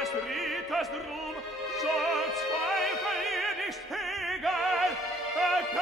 des Ritters Ruhm soll Zweifel ihr nicht hegen, erkennt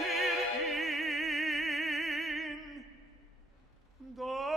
ihr ihn. Da